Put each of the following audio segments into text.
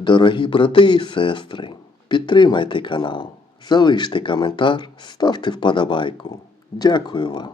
Дорогі брати і сестри, підтримайте канал, залиште коментар, ставте вподобайку. Дякую вам.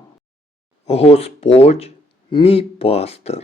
Господь мій пастир.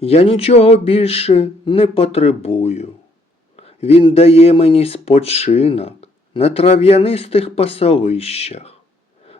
Я нічого більше не потребую. Він дає мені спочинок на трав'янистих пасовищах,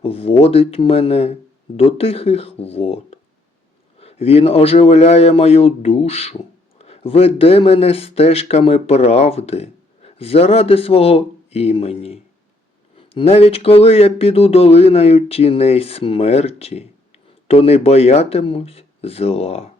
водить мене до тихих вод. Він оживляє мою душу, веде мене стежками правди заради свого імені. Навіть коли я піду долиною тіней смерті, то не боятимусь зла.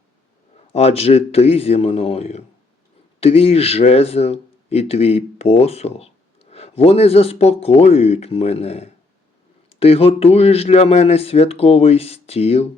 Адже ти зі мною, твій жезл і твій посох, вони заспокоюють мене. Ти готуєш для мене святковий стіл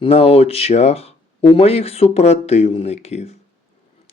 на очах у моїх супротивників.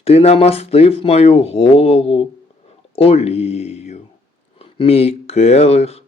Ти намастив мою голову олією. Мій келих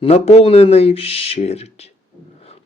наповнений вщерть.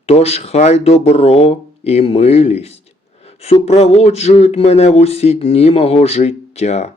Тож хай добро і милість супроводжують мене в усі дні мого життя,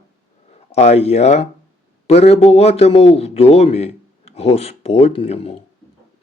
а я перебуватиму в домі Господньому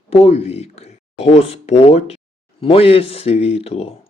повіки. Господь моє світло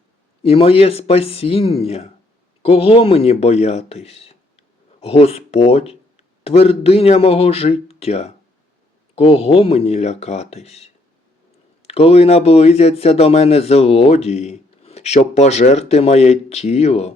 і моє спасіння, кого мені боятись? Господь твердиня мого життя, кого мені лякатись? Коли наблизяться до мене злодії, щоб пожерти моє тіло,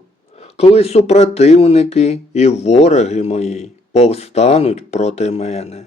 коли супротивники і вороги мої повстануть проти мене,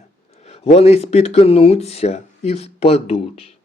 вони спіткнуться і впадуть.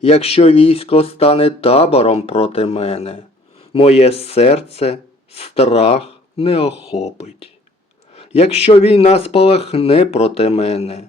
Якщо військо стане табором проти мене, моє серце страх не охопить. Якщо війна спалахне проти мене,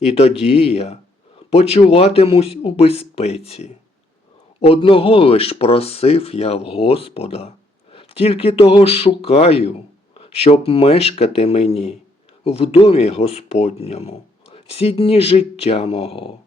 і тоді я почуватимусь у безпеці. Одного лиш просив я в Господа, тільки того шукаю, щоб мешкати мені в домі Господньому всі дні життя мого,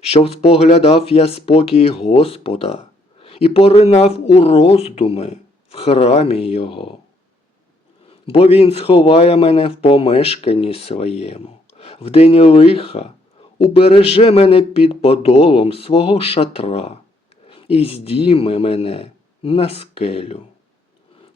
щоб споглядав я спокій Господа і поринав у роздуми в храмі Його. Бо Він сховає мене в помешканні своєму, в день лиха убереже мене під подолом свого шатра і здійме мене на скелю.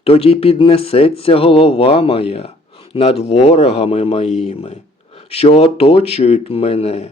Тоді піднесеться голова моя над ворогами моїми, що оточують мене,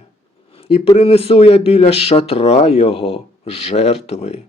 і принесу я біля шатра його жертви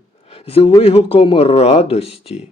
з вигуком радості,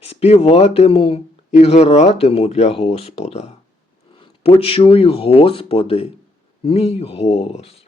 співатиму і гратиму для Господа. Почуй, Господи, мій голос,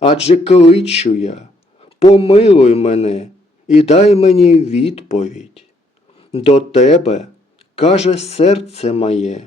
адже кличу я, помилуй мене і дай мені відповідь. До Тебе каже серце моє,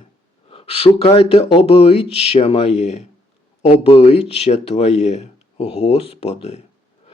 шукайте обличчя моє, обличчя Твоє, Господи,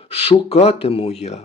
шукатиму я.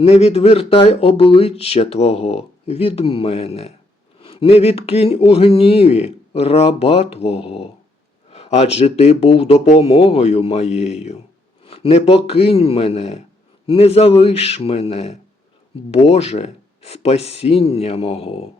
Не відвертай обличчя Твого від мене, не відкинь у гніві раба Твого, адже Ти був допомогою моєю. Не покинь мене, не залиш мене, Боже, спасіння мого.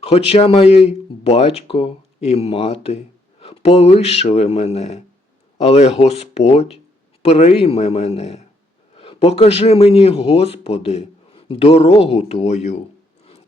Хоча мої батько і мати полишили мене, але Господь прийме мене. Покажи мені, Господи, дорогу Твою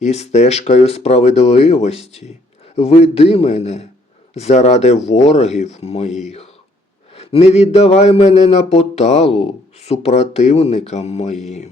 і стежкою справедливості веди мене заради ворогів моїх. Не віддавай мене на поталу супротивникам моїм,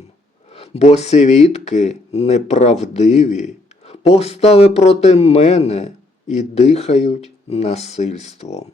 бо свідки неправдиві повстали проти мене і дихають насильством.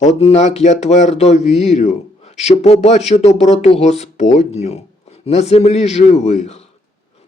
Однак я твердо вірю, що побачу доброту Господню на землі живих.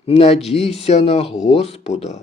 Надійся на Господа,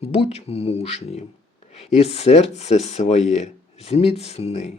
будь мужнім, і серце своє зміцни.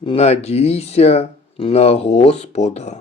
Надійся на Господа.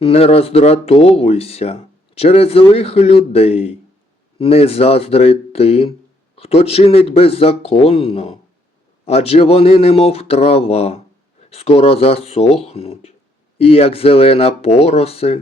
Не роздратовуйся через злих людей, не заздри тим, хто чинить беззаконно, адже вони, немов трава, скоро засохнуть, і як зелена поросль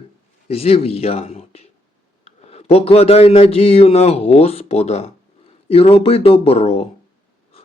зів'януть. Покладай надію на Господа і роби добро,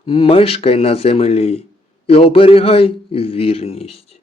мешкай на землі і оберігай вірність.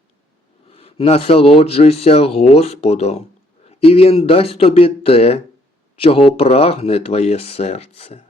Насолоджуйся Господом, і Він дасть тобі те, чого прагне твоє серце.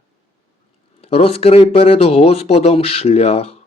Розкрий перед Господом шлях,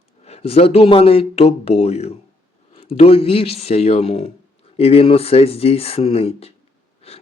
задуманий тобою. Довірся йому, і він усе здійснить.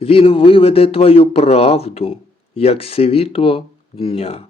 Він виведе твою правду, як світло дня,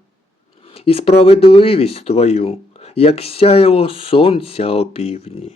і справедливість твою, як сяяло сонця опівдні.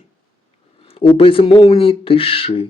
У безмовній тиші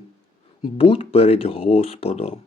будь перед Господом,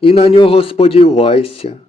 і на нього сподівайся,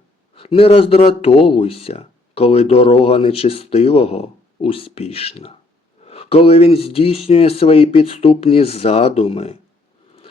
не роздратовуйся, коли дорога нечистивого успішна, коли він здійснює свої підступні задуми,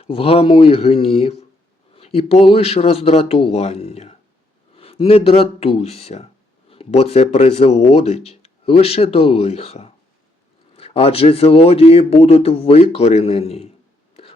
вгамуй гнів і полиш роздратування. Не дратуйся, бо це призводить лише до лиха. Адже злодії будуть викорінені,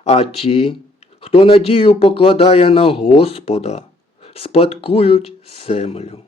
а ті, хто надію покладає на Господа, спадкують землю.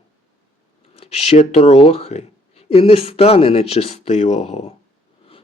Ще трохи і не стане нечистивого.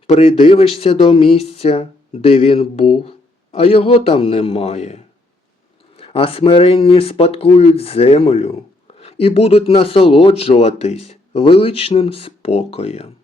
Придивишся до місця, де він був, а його там немає. А смиренні спадкують землю і будуть насолоджуватись величним спокоєм.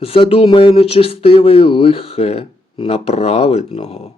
Задумає нечистивий лихе на праведного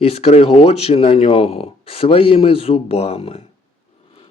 і скригоче на нього своїми зубами.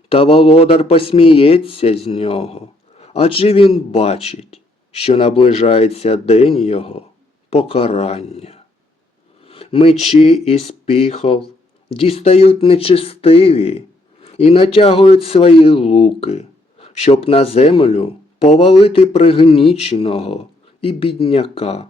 Та володар посміється з нього, адже він бачить, що наближається день його покарання. Мечі із піхов дістають нечистиві і натягують свої луки, щоб на землю повалити пригніченого і бідняка,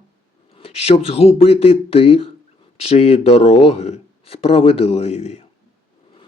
щоб згубити тих, чиї дороги справедливі.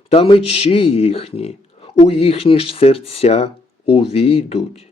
Та мечі їхні у їхні ж серця увійдуть,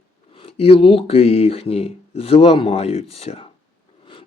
і луки їхні зламаються.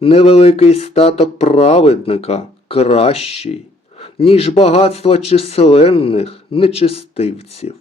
Невеликий статок праведника кращий, ніж багатство численних нечистивців.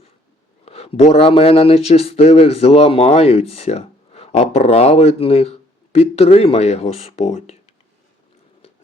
Бо рамена нечистивих зламаються, а праведних підтримає Господь.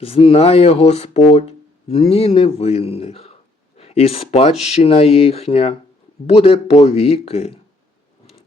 Знає Господь дні невинних, і спадщина їхня буде повіки.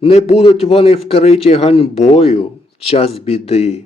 Не будуть вони вкриті ганьбою в час біди,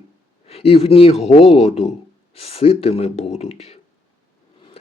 і в дні голоду ситими будуть.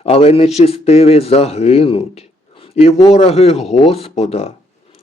Але нечистиві загинуть, і вороги Господа,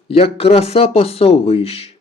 як краса пасовищ,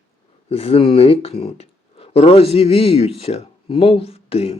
зникнуть, розвіються, мов дим.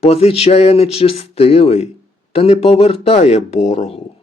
Позичає нечистивий та не повертає боргу,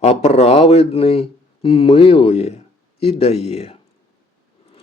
а праведний милує і дає.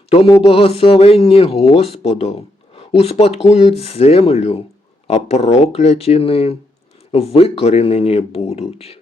Тому благословенні Господом успадкують землю, а прокляті ним викорінені будуть.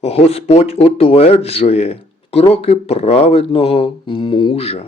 Господь утверджує кроки праведного мужа,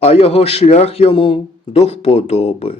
а його шлях йому до вподоби.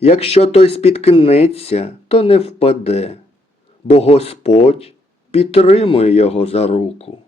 Якщо той спіткнеться, то не впаде, бо Господь підтримує його за руку.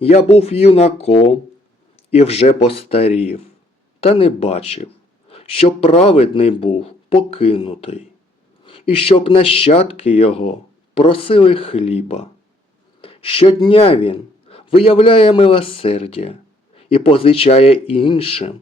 Я був юнаком і вже постарів, та не бачив, щоб праведний був покинутий, і щоб нащадки його просили хліба. Щодня він виявляє милосердя і позичає іншим,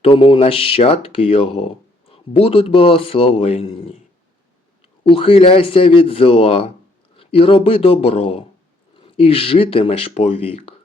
тому нащадки його будуть благословенні. Ухиляйся від зла і роби добро, і житимеш повік,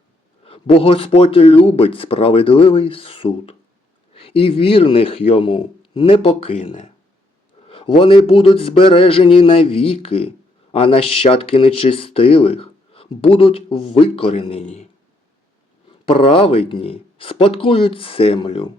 бо Господь любить справедливий суд, і вірних йому не покине. Вони будуть збережені навіки, а нащадки нечистивих будуть викорінені. Праведні спадкують землю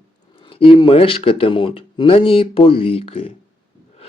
і мешкатимуть на ній повіки.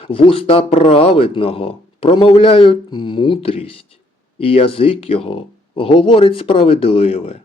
Вуста праведного промовляють мудрість, і язик його говорить справедливе.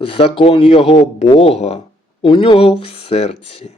Закон його Бога у нього в серці,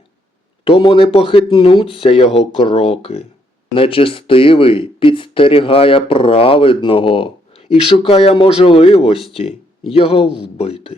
тому не похитнуться його кроки. Нечестивий підстерігає праведного і шукає можливості його вбити.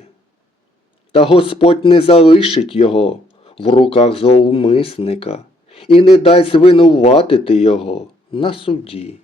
Та Господь не залишить його в руках зловмисника і не дасть звинуватити його на суді.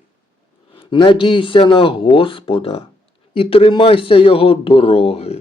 Надійся на Господа і тримайся його дороги.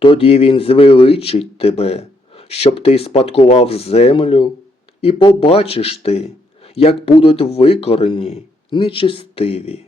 Тоді він звеличить тебе, щоб ти спадкував землю, і побачиш ти, як будуть викорені нечистиві.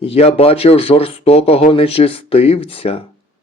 Я бачив жорстокого нечистивця,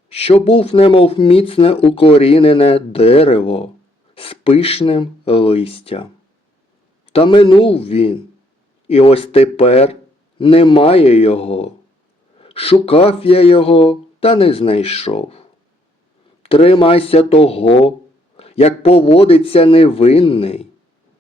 що був немов міцне укорінене дерево з пишним листям. Та минув він, і ось тепер немає його. Шукав я його, та не знайшов. Тримайся того, як поводиться невинний,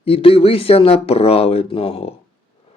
і дивися на праведного,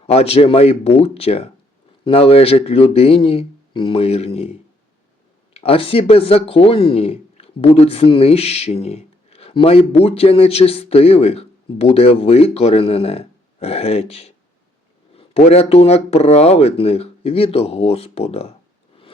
адже майбуття належить людині мирній. А всі беззаконні будуть знищені, майбуття нечистивих буде викоренене геть. Порятунок праведних від Господа.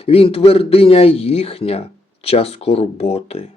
Він твердиня їхня час скорботи.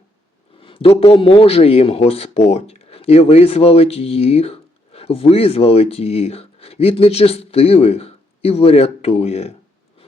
Допоможе їм Господь і визволить їх, визволить їх від нечестивих і врятує,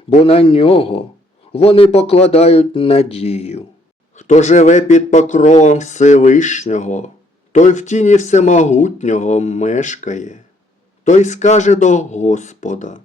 бо на нього вони покладають надію. Хто живе під покровом Всевишнього, той в тіні Всемогутнього мешкає, той скаже до Господа,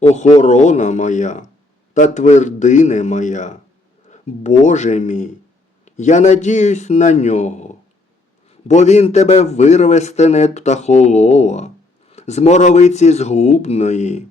охорона моя та твердине моя, Боже мій, я надіюсь на нього, бо він тебе вирве з тенет птахолова, з моровиці згубної,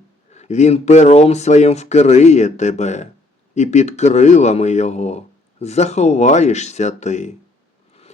він пером своїм вкриє тебе, і під крилами його заховаєшся ти.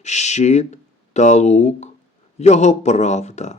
Щит та лук, його правда.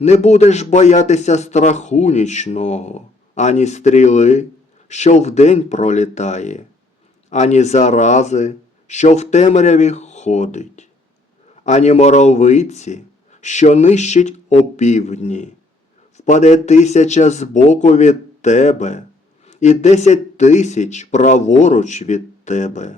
Не будеш боятися страху нічного, ані стріли, що вдень пролітає, ані зарази, що в темряві ходить, ані моровиці, що нищить опівдні. Впаде тисяча збоку від тебе, і десять тисяч праворуч від тебе.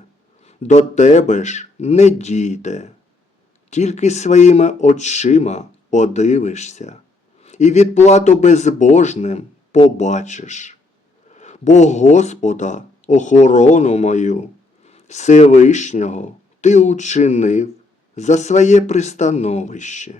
До тебе ж не дійде. Тільки своїми очима подивишся, і відплату безбожним побачиш. Бо Господа, охорону мою, Всевишнього ти учинив за своє пристановище.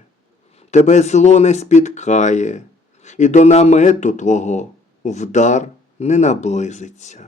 Тебе зло не спіткає, і до намету твого вдар не наблизиться.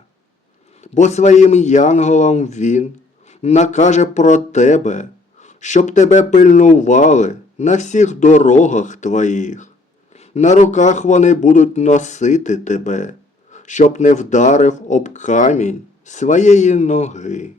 Бо своїм янголам він накаже про тебе, щоб тебе пильнували на всіх дорогах твоїх. На руках вони будуть носити тебе, щоб не вдарив об камінь своєї ноги.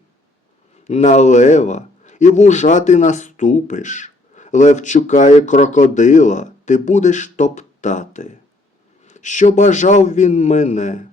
На лева і вужа ти наступиш, лев чукає крокодила, ти будеш топтати. Що бажав він мене,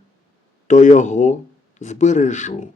то його збережу.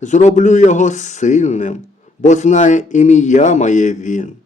Зроблю його сильним, бо знає ім'я моє він.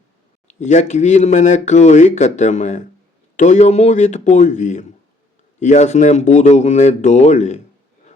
Як він мене кликатиме, то йому відповім. Я з ним буду в недолі,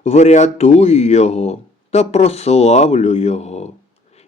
врятую його та прославлю його,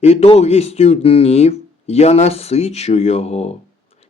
і довгістю днів я насичу його,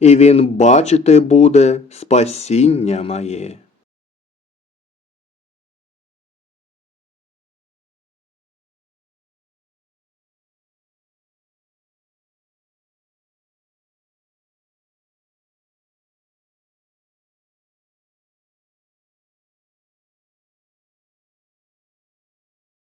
і він бачити буде спасіння моє.